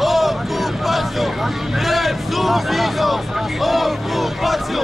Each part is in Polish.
Occupazio! Nessunino! Occupazio!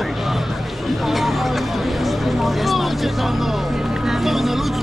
Ludzie za mną! Pełno ludzi!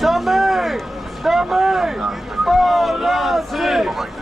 To my! To my! Polacy!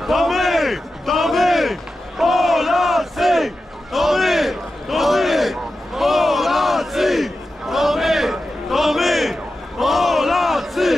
To my! To my! Polacy! To my! To my! Polacy! To my! To my! Polacy!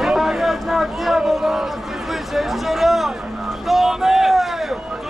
Chyba jednak nie, bo Polacy słyszę jeszcze raz! To my!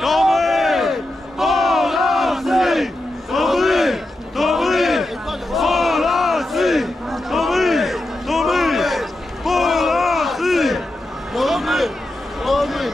To my! Polacy! To my! To my! Polacy! To my! To my! Polacy! To my! To my!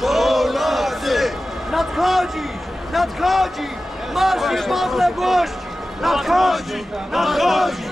Polacy! Nadchodzi! Nadchodzi! Marsz niepodległości! Nadchodzi! Nadchodzi!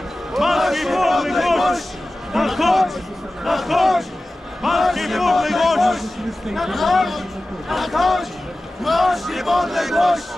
Marsz niepodległości! Nadchodzi! Nadchodzi! Marsz niepodległości! Nadchodzi! Nadchodzi! Marsz niepodległości!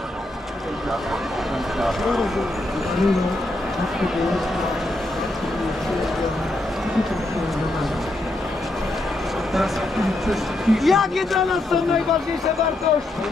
Jakie dla nas są najważniejsze wartości?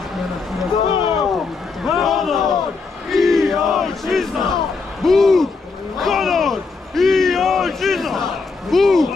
Bóg, honor i ojczyzna! Bóg, honor i ojczyzna! Bóg,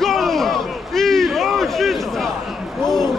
honor i ojczyzna! Bóg,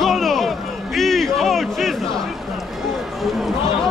honor i ojczyzna!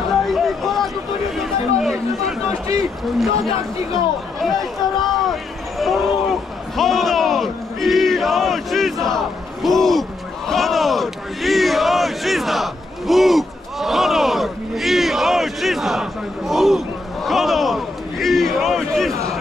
Dla innych Polaków to nie są najważniejsze wartości! Dodać go! Jeszcze raz! Bóg, honor i ojczyzna! Bóg, honor i ojczyzna! Bóg, honor i ojczyzna! Bóg, honor i ojczyzna!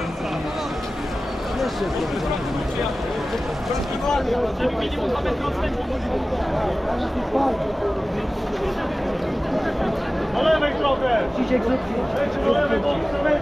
Do lewej trochę! Krzysiek zrób Leci do lewej, bo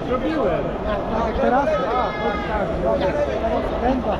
zrobiłem! Tak, teraz? Tak, tak, tak. Pędza.